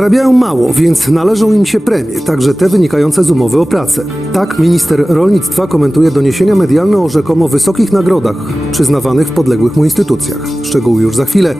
Zarabiają mało, więc należą im się premie, także te wynikające z umowy o pracę. Tak minister rolnictwa komentuje doniesienia medialne o rzekomo wysokich nagrodach przyznawanych w podległych mu instytucjach. Szczegóły już za chwilę.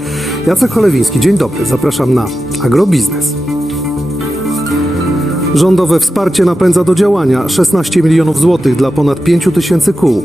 Jacek Cholewiński, dzień dobry, zapraszam na Agrobiznes. Rządowe wsparcie napędza do działania 16 milionów złotych dla ponad 5 tysięcy kół.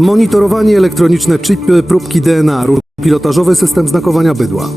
Monitorowanie elektroniczne chipy, próbki DNA, pilotażowy system znakowania bydła.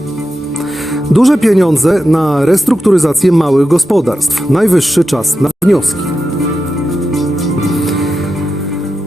Duże pieniądze na restrukturyzację małych gospodarstw. Najwyższy czas na wnioski.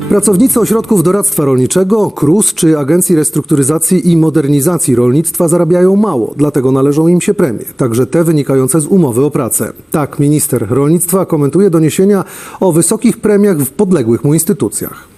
Pracownicy ośrodków doradztwa rolniczego, KRUS czy Agencji Restrukturyzacji i Modernizacji Rolnictwa zarabiają mało, dlatego należą im się premie, także te wynikające z umowy o pracę. Tak minister rolnictwa komentuje doniesienia o wysokich premiach w podległych mu instytucjach.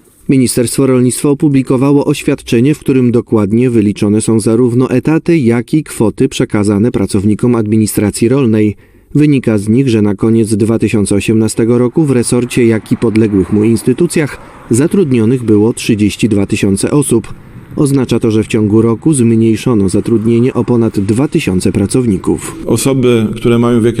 Ministerstwo Rolnictwa opublikowało oświadczenie, w którym dokładnie wyliczone są zarówno etaty, jak i kwoty przekazane pracownikom administracji rolnej. Wynika z nich, że na koniec 2018 roku w resorcie, jak i podległych mu instytucjach zatrudnionych było 32 tysiące osób. Oznacza to, że w ciągu roku zmniejszono zatrudnienie o ponad 2 tysiące pracowników. Osoby, które mają wiek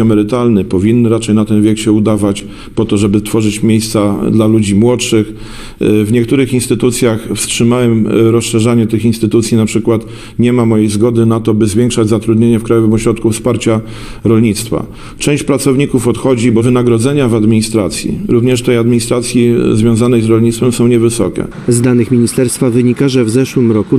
emerytalny, powinny raczej na ten wiek się udawać po to, żeby tworzyć miejsca dla ludzi młodszych. W niektórych instytucjach wstrzymałem rozszerzanie tych instytucji, na przykład nie ma mojej zgody na to, by zwiększać zatrudnienie w Krajowym Ośrodku Wsparcia Rolnictwa. Część pracowników odchodzi, bo wynagrodzenia w administracji, również tej administracji związanej z rolnictwem są niewysokie. Z danych ministerstwa wynika, że w zeszłym roku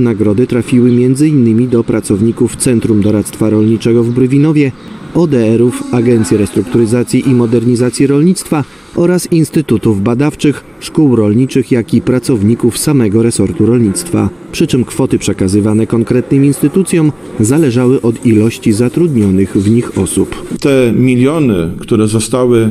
nagrody trafiły m.in. do pracowników Centrum Doradztwa Rolniczego w Brywinowie, ODR-ów, Agencji Restrukturyzacji i Modernizacji Rolnictwa oraz instytutów badawczych, szkół rolniczych, jak i pracowników samego resortu rolnictwa. Przy czym kwoty przekazywane konkretnym instytucjom zależały od ilości zatrudnionych w nich osób. Te miliony, które zostały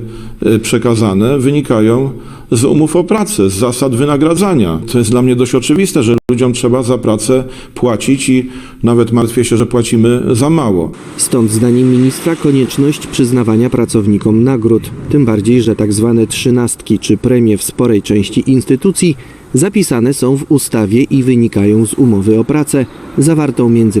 przekazane, wynikają z umów o pracę, z zasad wynagradzania. To jest dla mnie dość oczywiste, że ludziom trzeba za pracę płacić i nawet martwię się, że płacimy za mało. Stąd zdaniem ministra konieczność przyznawania pracownikom nagród, tym bardziej, że tak zwane trzynastki czy premie w sporej części instytucji zapisane są w ustawie i wynikają z umowy o pracę zawartą między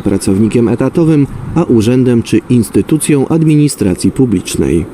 pracownikiem etatowym a urzędem czy instytucją administracji publicznej.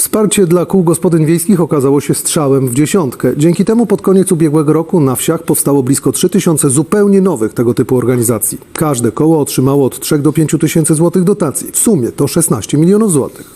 Wsparcie dla kół gospodyń wiejskich okazało się strzałem w dziesiątkę. Dzięki temu pod koniec ubiegłego roku na wsiach powstało blisko 3000 zupełnie nowych tego typu organizacji. Każde koło otrzymało od 3 do 5 tysięcy złotych dotacji. W sumie to 16 milionów złotych.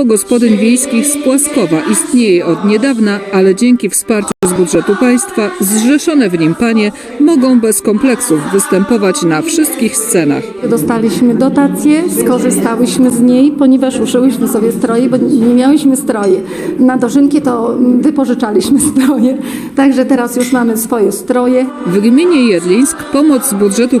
Gospodyń wiejskich z Płaskowa istnieje od niedawna, ale dzięki wsparciu z budżetu państwa zrzeszone w nim panie mogą bez kompleksów występować na wszystkich scenach. Dostaliśmy dotację, skorzystałyśmy z niej, ponieważ uszyłyśmy sobie stroje, bo nie miałyśmy stroje. Na dożynki to wypożyczaliśmy stroje, także teraz już mamy swoje stroje. W gminie Jedlińsk pomoc z budżetu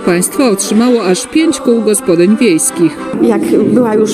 państwa otrzymało aż pięć kół gospodyń wiejskich. jak była już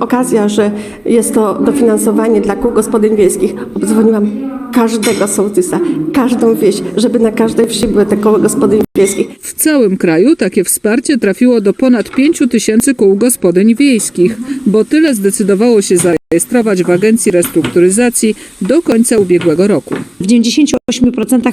okazja, że jest to dofinansowanie dla kół gospodyń wiejskich, obdzwoniłam każdego sołtysa, każdą wieś, żeby na każdej wsi były te koła gospodyń wiejskich. W całym kraju takie wsparcie trafiło do ponad 5 tysięcy kół gospodyń wiejskich, bo tyle zdecydowało się zarejestrować w Agencji Restrukturyzacji do końca ubiegłego roku. W 98%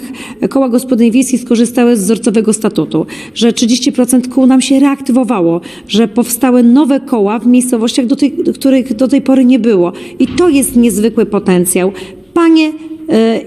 koła gospodyń wiejskich skorzystały z wzorcowego statutu, że 30% kół nam się reaktywowało, że powstały nowe koła w miejscowościach, do tej, których do tej pory nie było. I to jest niezwykły potencjał. Panie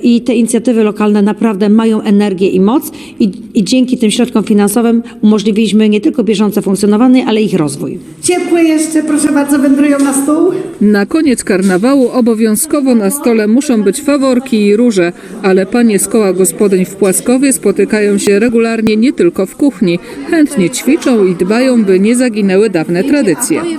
i te inicjatywy lokalne naprawdę mają energię i moc i, i dzięki tym środkom finansowym umożliwiliśmy nie tylko bieżące funkcjonowanie, ale ich rozwój. Ciepłe jeszcze, proszę bardzo, wędrują na stół. Na koniec karnawału obowiązkowo na stole muszą być faworki i róże, ale panie z koła gospodyń w Płaskowie spotykają się regularnie nie tylko w kuchni. Chętnie ćwiczą i dbają, by nie zaginęły dawne tradycje.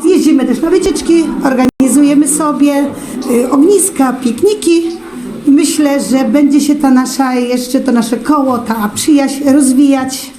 Jeździmy też na wycieczki, organizujemy sobie y, ogniska, pikniki. Myślę, że będzie się ta nasza, jeszcze to nasze koło, ta przyjaźń rozwijać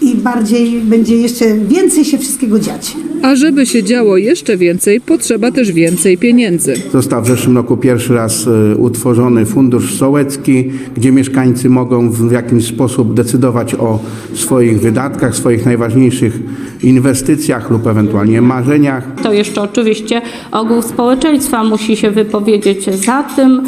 i bardziej będzie jeszcze więcej się wszystkiego dziać. A żeby się działo jeszcze więcej, potrzeba też więcej pieniędzy. Został w zeszłym roku pierwszy raz e, utworzony Fundusz Sołecki, gdzie mieszkańcy mogą w jakiś sposób decydować o swoich wydatkach, swoich najważniejszych inwestycjach lub ewentualnie marzeniach. To jeszcze oczywiście ogół społeczeństwa musi się wypowiedzieć za tym,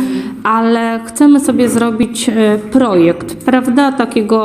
ale chcemy sobie zrobić e, projekt, prawda, takiego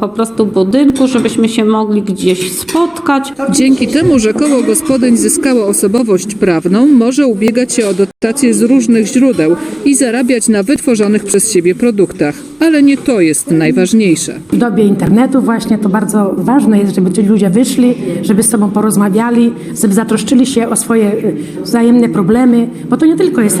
po prostu budynku, żebyśmy się mogli gdzieś spotkać. Dzięki temu, że koło gospodyń zyskało osobowość prawną, może ubiegać się o dotacje z różnych źródeł i zarabiać na wytworzonych przez siebie produktach. Ale nie to jest najważniejsze. W dobie internetu właśnie to bardzo ważne jest, żeby ci ludzie wyszli, żeby z sobą porozmawiali, żeby zatroszczyli się o swoje y, wzajemne problemy, bo to nie tylko jest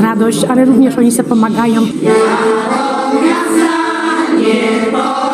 radość, ale również oni sobie pomagają. W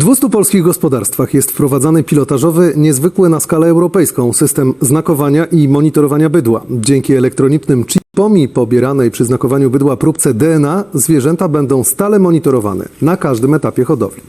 200 polskich gospodarstwach jest wprowadzany pilotażowy, niezwykły na skalę europejską system znakowania i monitorowania bydła. Dzięki elektronicznym chipom i pobieranej przy znakowaniu bydła próbce DNA zwierzęta będą stale monitorowane na każdym etapie hodowli.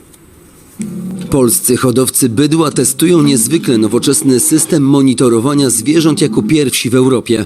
Polscy hodowcy bydła testują niezwykle nowoczesny system monitorowania zwierząt jako pierwsi w Europie.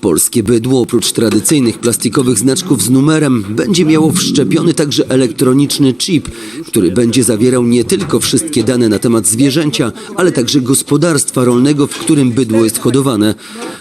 Polskie bydło oprócz tradycyjnych plastikowych znaczków z numerem będzie miało wszczepiony także elektroniczny chip, który będzie zawierał nie tylko wszystkie dane na temat zwierzęcia, ale także gospodarstwa rolnego, w którym bydło jest hodowane.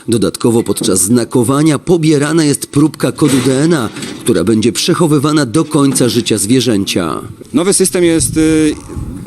Dodatkowo podczas znakowania pobierana jest próbka kodu DNA, która będzie przechowywana do końca życia zwierzęcia. Nowy system jest y,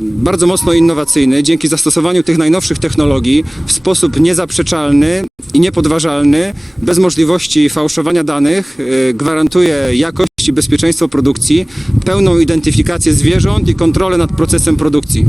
bardzo mocno innowacyjny. Dzięki zastosowaniu tych najnowszych technologii w sposób niezaprzeczalny i niepodważalny, bez możliwości fałszowania danych, y, gwarantuje jakość i bezpieczeństwo produkcji, pełną identyfikację zwierząt i kontrolę nad procesem produkcji.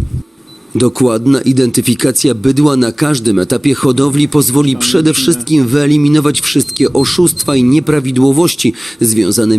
Dokładna identyfikacja bydła na każdym etapie hodowli pozwoli przede wszystkim wyeliminować wszystkie oszustwa i nieprawidłowości związane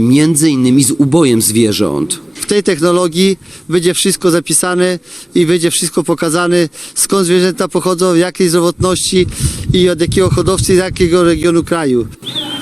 innymi z ubojem zwierząt. W tej technologii będzie wszystko zapisane i będzie wszystko pokazane, skąd zwierzęta pochodzą, w jakiej zdrowotności i od jakiego hodowcy, z jakiego regionu kraju.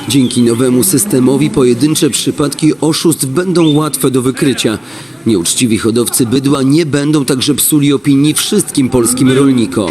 Dzięki nowemu systemowi pojedyncze przypadki oszustw będą łatwe do wykrycia. Nieuczciwi hodowcy bydła nie będą także psuli opinii wszystkim polskim rolnikom.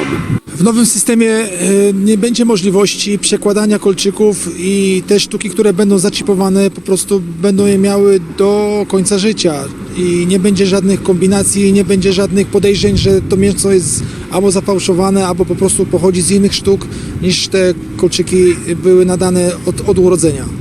W nowym systemie e, nie będzie możliwości przekładania kolczyków i te sztuki, które będą zaczipowane, po prostu będą je miały do końca życia. I nie będzie żadnych kombinacji, nie będzie żadnych podejrzeń, że to mięso jest albo zafałszowane, albo po prostu pochodzi z innych sztuk, niż te kolczyki były nadane od, od urodzenia.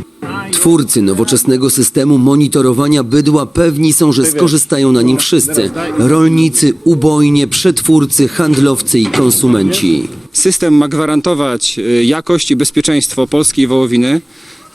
Twórcy nowoczesnego systemu monitorowania bydła pewni są, że skorzystają na nim wszyscy. Rolnicy, ubojnie, przetwórcy, handlowcy i konsumenci. System ma gwarantować y, jakość i bezpieczeństwo polskiej wołowiny.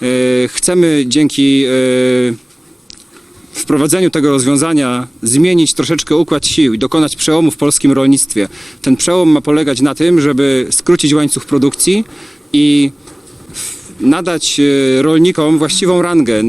Y, Chcemy dzięki y, wprowadzeniu tego rozwiązania zmienić troszeczkę układ sił i dokonać przełomu w polskim rolnictwie. Ten przełom ma polegać na tym, żeby skrócić łańcuch produkcji i nadać y, rolnikom właściwą rangę.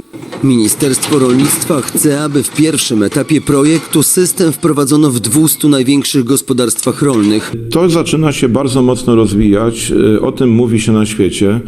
Ministerstwo Rolnictwa chce, aby w pierwszym etapie projektu system wprowadzono w 200 największych gospodarstwach rolnych. To zaczyna się bardzo mocno rozwijać. Y, O tym mówi się na świecie.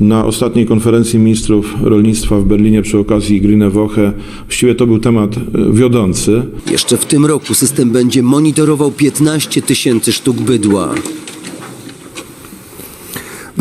Na ostatniej konferencji ministrów rolnictwa w Berlinie przy okazji Grüne Woche właściwie to był temat y, wiodący. Jeszcze w tym roku system będzie monitorował 15 tysięcy sztuk bydła.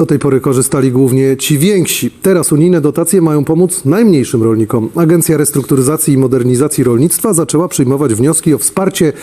Do tej pory korzystali głównie ci więksi. Teraz unijne dotacje mają pomóc najmniejszym rolnikom. Agencja Restrukturyzacji i Modernizacji Rolnictwa zaczęła przyjmować wnioski o wsparcie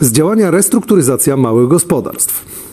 z działania restrukturyzacja małych gospodarstw.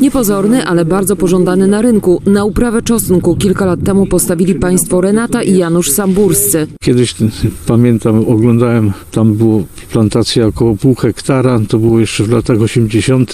Niepozorny, ale bardzo pożądany na rynku. Na uprawę czosnku kilka lat temu postawili państwo Renata i Janusz Samburscy. Kiedyś pamiętam, oglądałem, tam była plantacja około pół hektara, to było jeszcze w latach 80.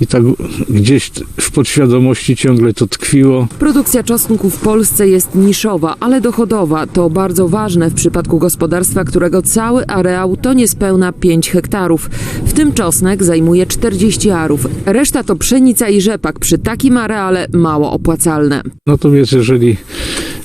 i tak gdzieś w podświadomości ciągle to tkwiło. Produkcja czosnku w Polsce jest niszowa, ale dochodowa. To bardzo ważne w przypadku gospodarstwa, którego cały areał to niespełna 5 hektarów. W tym czosnek zajmuje 40 arów. Reszta to pszenica i rzepak. Przy takim areale mało opłacalne. Natomiast jeżeli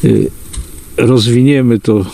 y, rozwiniemy to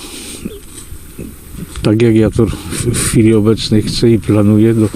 tak jak ja to w chwili obecnej chcę i planuję, no,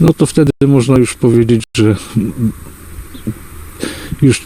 no to wtedy można już powiedzieć, że już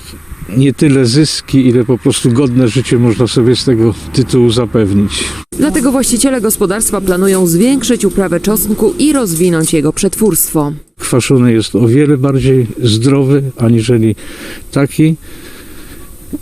nie tyle zyski, ile po prostu godne życie można sobie z tego tytułu zapewnić. Dlatego właściciele gospodarstwa planują zwiększyć uprawę czosnku i rozwinąć jego przetwórstwo. Kwaszony jest o wiele bardziej zdrowy aniżeli taki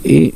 i,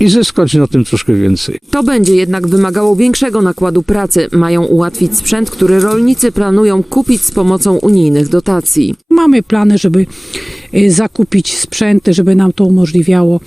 i zyskać na tym troszkę więcej. To będzie jednak wymagało większego nakładu pracy. Mają ułatwić sprzęt, który rolnicy planują kupić z pomocą unijnych dotacji. Mamy plany, żeby y, zakupić sprzęty, żeby nam to umożliwiało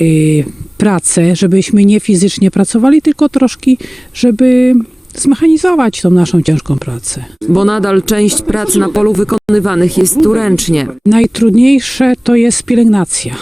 y, pracę, żebyśmy nie fizycznie pracowali, tylko troszkę, żeby zmechanizować tą naszą ciężką pracę. Bo nadal część prac na polu wykonywanych jest tu ręcznie. Najtrudniejsze to jest pielęgnacja.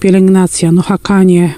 Pielęgnacja, no hakanie,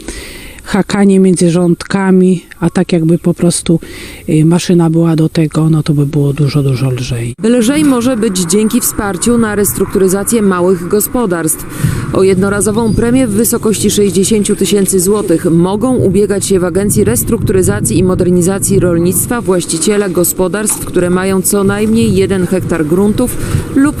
hakanie między rządkami, a tak jakby po prostu y, maszyna była do tego, no to by było dużo, dużo lżej. Lżej może być dzięki wsparciu na restrukturyzację małych gospodarstw. O jednorazową premię w wysokości 60 tysięcy złotych mogą ubiegać się w Agencji Restrukturyzacji i Modernizacji Rolnictwa właściciele gospodarstw, które mają co najmniej jeden hektar gruntów lub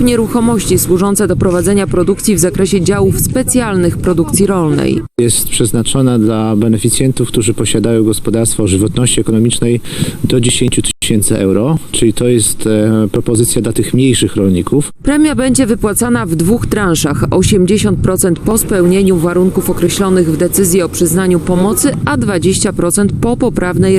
nieruchomości służące do prowadzenia produkcji w zakresie działów specjalnych produkcji rolnej. Jest przeznaczona dla beneficjentów, którzy posiadają gospodarstwo o żywotności ekonomicznej do 10 tysięcy euro, czyli to jest e, propozycja dla tych mniejszych rolników. Premia będzie wypłacana w dwóch transzach: 80% po spełnieniu warunków określonych w decyzji o przyznaniu pomocy, a 20% po poprawnej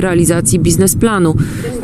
realizacji biznesplanu.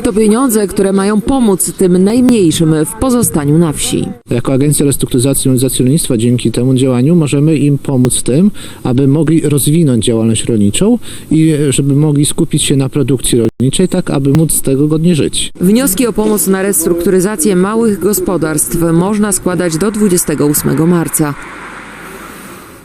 To pieniądze, które mają pomóc tym najmniejszym w pozostaniu na wsi. Jako Agencja Restrukturyzacji i Rolnictwa dzięki temu działaniu możemy im pomóc w tym, aby mogli rozwinąć działalność rolniczą i e, żeby mogli skupić się na produkcji rolniczej, tak aby móc z tego godnie żyć. Wnioski o pomoc na restrukturyzację małych gospodarstw można składać do 28 marca.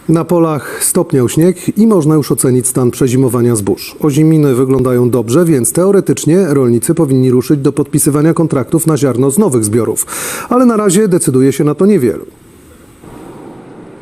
Na polach stopniał śnieg i można już ocenić stan przezimowania zbóż. Oziminy wyglądają dobrze, więc teoretycznie rolnicy powinni ruszyć do podpisywania kontraktów na ziarno z nowych zbiorów. Ale na razie decyduje się na to niewielu.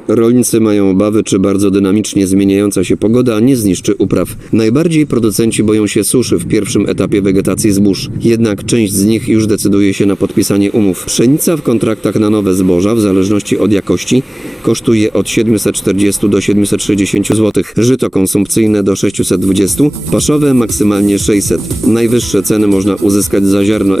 Rolnicy mają obawy, czy bardzo dynamicznie zmieniająca się pogoda nie zniszczy upraw. Najbardziej producenci boją się suszy w pierwszym etapie wegetacji zbóż. Jednak część z nich już decyduje się na podpisanie umów. Pszenica w kontraktach na nowe zboża, w zależności od jakości, kosztuje od 740 do 760 zł. Żyto konsumpcyjne do 620, paszowe maksymalnie 600. Najwyższe ceny można uzyskać za ziarno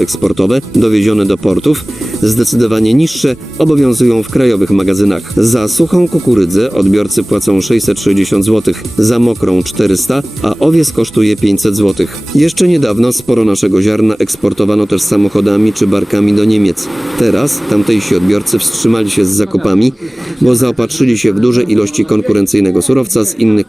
eksportowe dowiezione do portów. Zdecydowanie niższe obowiązują w krajowych magazynach. Za suchą kukurydzę odbiorcy płacą 660 zł, za mokrą 400, a owiec kosztuje 500 zł. Jeszcze niedawno sporo naszego ziarna eksportowano też samochodami czy barkami do Niemiec. Teraz tamtejsi odbiorcy wstrzymali się z zakupami, bo zaopatrzyli się w duże ilości konkurencyjnego surowca z innych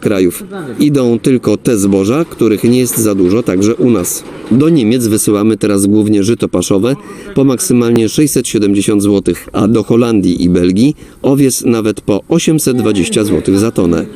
krajów. Idą tylko te zboża, których nie jest za dużo także u nas. Do Niemiec wysyłamy teraz głównie żyto paszowe po maksymalnie 670 zł, a do Holandii i Belgii owiec nawet po 820 zł za tonę.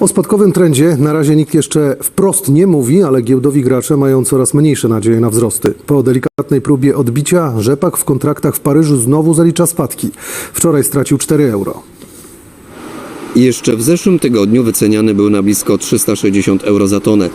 O spadkowym trendzie na razie nikt jeszcze wprost nie mówi, ale giełdowi gracze mają coraz mniejsze nadzieje na wzrosty. Po delikatnej próbie odbicia rzepak w kontraktach w Paryżu znowu zalicza spadki. Wczoraj stracił 4 euro. Jeszcze w zeszłym tygodniu wyceniany był na blisko 360 euro za tonę.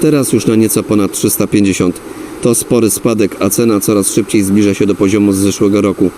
Teraz już na nieco ponad 350. To spory spadek, a cena coraz szybciej zbliża się do poziomu z zeszłego roku.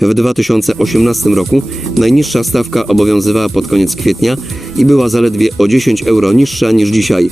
W 2018 roku najniższa stawka obowiązywała pod koniec kwietnia i była zaledwie o 10 euro niższa niż dzisiaj.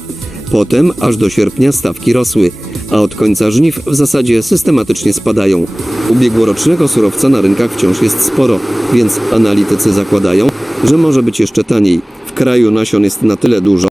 Potem aż do sierpnia stawki rosły, a od końca żniw w zasadzie systematycznie spadają. Ubiegłorocznego surowca na rynkach wciąż jest sporo, więc analitycy zakładają, że może być jeszcze taniej. W kraju nasion jest na tyle dużo,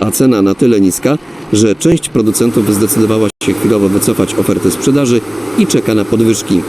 a cena na tyle niska, że część producentów zdecydowała się chwilowo wycofać oferty sprzedaży i czeka na podwyżki.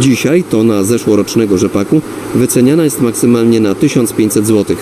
Dzisiaj tona zeszłorocznego rzepaku wyceniana jest maksymalnie na 1500 zł.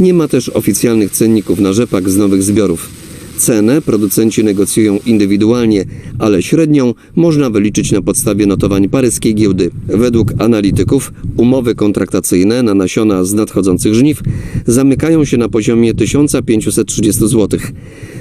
Nie ma też oficjalnych cenników na rzepak z nowych zbiorów. Cenę producenci negocjują indywidualnie, ale średnią można wyliczyć na podstawie notowań paryskiej giełdy. Według analityków umowy kontraktacyjne na nasiona z nadchodzących żniw zamykają się na poziomie 1530 zł.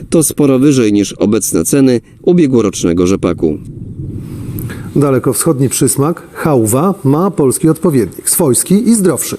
To sporo wyżej niż obecne ceny ubiegłorocznego rzepaku. Dalekowschodni przysmak, hałwa, ma polski odpowiednik, swojski i zdrowszy.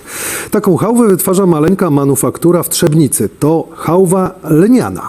Taką hałwę wytwarza maleńka manufaktura w Trzebnicy. To hałwa leniana.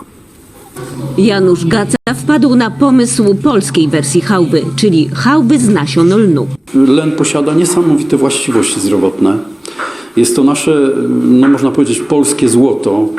Janusz Gaca wpadł na pomysł polskiej wersji chałby, czyli chałby z nasion lnu. Len posiada niesamowite właściwości zdrowotne. Jest to nasze, no można powiedzieć, polskie złoto,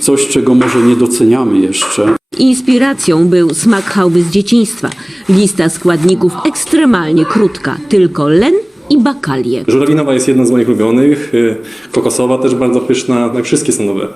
coś, czego może nie doceniamy jeszcze. Inspiracją był smak chałby z dzieciństwa. Lista składników ekstremalnie krótka, tylko len i bakalie. Żurawinowa jest jedna z moich ulubionych, y, kokosowa też bardzo pyszna, no wszystkie są nowe.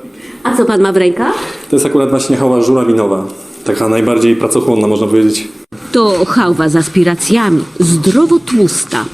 A co pan ma w rękach? To jest akurat właśnie chała żurawinowa, taka najbardziej pracochłonna można powiedzieć. To chałwa z aspiracjami, zdrowo tłusta.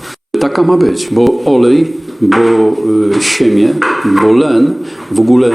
Taka ma być, bo olej, bo y, siemię, bo len w ogóle y,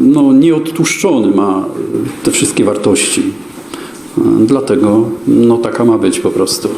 no, nieodtłuszczony ma y, te wszystkie wartości. Dlatego no, taka ma być po prostu.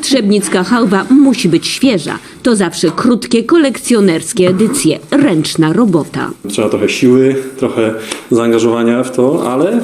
Trzebnicka chałwa musi być świeża. To zawsze krótkie, kolekcjonerskie edycje. Ręczna robota. Trzeba trochę siły, trochę zaangażowania w to, ale,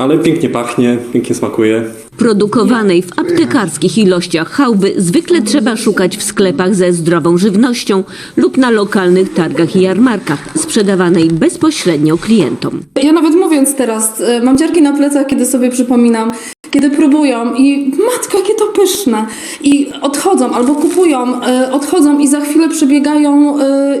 ale pięknie pachnie, pięknie smakuje. Produkowanej w aptekarskich ilościach chałby zwykle trzeba szukać w sklepach ze zdrową żywnością lub na lokalnych targach i jarmarkach, sprzedawanej bezpośrednio klientom. Ja nawet mówiąc teraz, e, mam ciarki na plecach, kiedy sobie przypominam, kiedy próbują i matko, jakie to pyszne. I odchodzą albo kupują, e, odchodzą i za chwilę przebiegają e,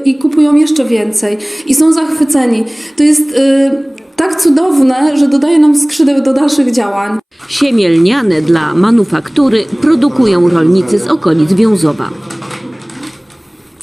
i kupują jeszcze więcej. I są zachwyceni. To jest tak cudowne, że dodaje nam skrzydeł do dalszych działań. Siemię lniane dla manufaktury produkują rolnicy z okolic Wiązowa.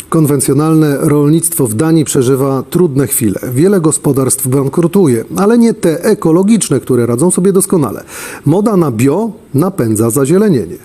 Konwencjonalne rolnictwo w Danii przeżywa trudne chwile. Wiele gospodarstw bankrutuje, ale nie te ekologiczne, które radzą sobie doskonale. Moda na bio napędza zazielenienie.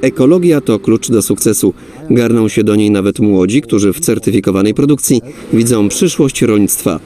Ekologia to klucz do sukcesu. Garną się do niej nawet młodzi, którzy w certyfikowanej produkcji widzą przyszłość rolnictwa.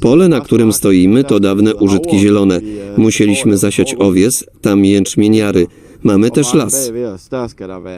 Pole, na którym stoimy, to dawne użytki zielone. Musieliśmy zasiać owies, tam jęczmieniary. Mamy też las.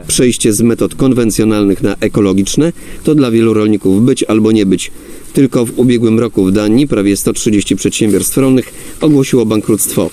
Przejście z metod konwencjonalnych na ekologiczne to dla wielu rolników być albo nie być. Tylko w ubiegłym roku w Danii prawie 130 przedsiębiorstw rolnych ogłosiło bankructwo.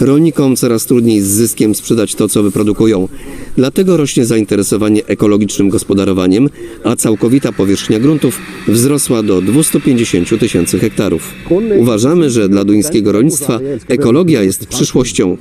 Rolnikom coraz trudniej z zyskiem sprzedać to, co wyprodukują. Dlatego rośnie zainteresowanie ekologicznym gospodarowaniem, a całkowita powierzchnia gruntów wzrosła do 250 tysięcy hektarów. Uważamy, że dla duńskiego rolnictwa ekologia jest przyszłością.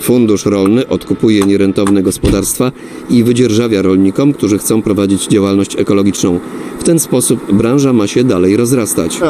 Fundusz rolny odkupuje nierentowne gospodarstwa i wydzierżawia rolnikom, którzy chcą prowadzić działalność ekologiczną. W ten sposób branża ma się dalej rozrastać.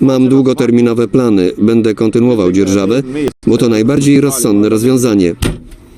Mam długoterminowe plany, będę kontynuował dzierżawę, bo to najbardziej rozsądne rozwiązanie.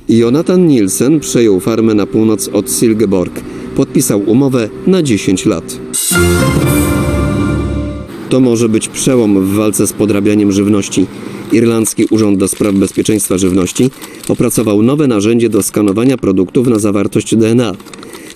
Jonathan Nielsen przejął farmę na północ od Silgeborg. Podpisał umowę na 10 lat. To może być przełom w walce z podrabianiem żywności. Irlandzki Urząd do Spraw Bezpieczeństwa Żywności opracował nowe narzędzie do skanowania produktów na zawartość DNA.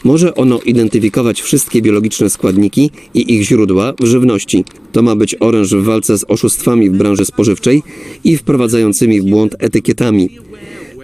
Może ono identyfikować wszystkie biologiczne składniki i ich źródła w żywności. To ma być oręż w walce z oszustwami w branży spożywczej i wprowadzającymi w błąd etykietami.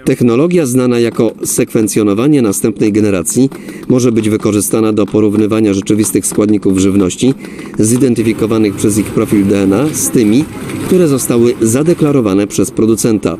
Technologia znana jako sekwencjonowanie następnej generacji może być wykorzystana do porównywania rzeczywistych składników żywności zidentyfikowanych przez ich profil DNA z tymi, które zostały zadeklarowane przez producenta.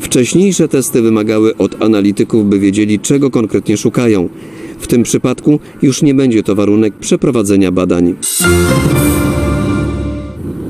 Wcześniejsze testy wymagały od analityków, by wiedzieli, czego konkretnie szukają. W tym przypadku już nie będzie to warunek przeprowadzenia badań.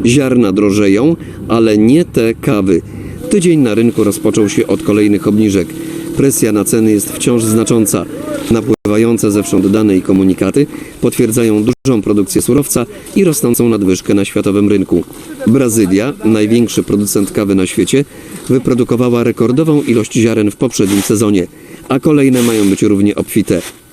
Ziarna drożeją, ale nie te kawy. Tydzień na rynku rozpoczął się od kolejnych obniżek. Presja na ceny jest wciąż znacząca. Napływające zewsząd dane i komunikaty potwierdzają dużą produkcję surowca i rosnącą nadwyżkę na światowym rynku. Brazylia, największy producent kawy na świecie, wyprodukowała rekordową ilość ziaren w poprzednim sezonie, a kolejne mają być równie obfite.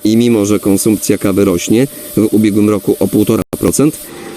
I mimo, że konsumpcja kawy rośnie, w ubiegłym roku o 1,5%,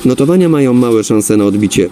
notowania mają małe szanse na odbicie.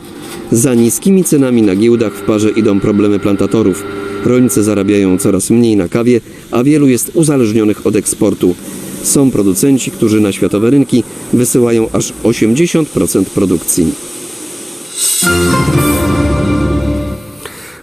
Za niskimi cenami na giełdach w parze idą problemy plantatorów. Rolnicy zarabiają coraz mniej na kawie, a wielu jest uzależnionych od eksportu. Są producenci, którzy na światowe rynki wysyłają aż 80% produkcji.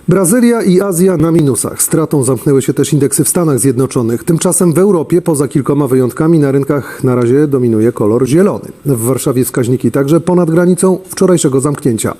Brazylia i Azja na minusach. Stratą zamknęły się też indeksy w Stanach Zjednoczonych. Tymczasem w Europie, poza kilkoma wyjątkami, na rynkach na razie dominuje kolor zielony. W Warszawie wskaźniki także ponad granicą wczorajszego zamknięcia.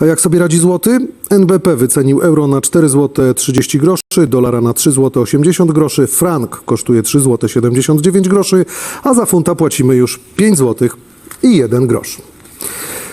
A jak sobie radzi złoty? NBP wycenił euro na 4 zł 30 groszy, dolara na 3 zł 80 groszy, frank kosztuje 3 zł 79 groszy, a za funta płacimy już 5 zł i 1 grosz.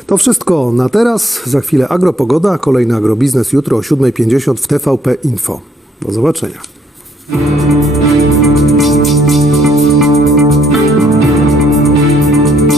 To wszystko na teraz. Za chwilę agropogoda, kolejny agrobiznes jutro o 7.50 w TVP Info. Do zobaczenia.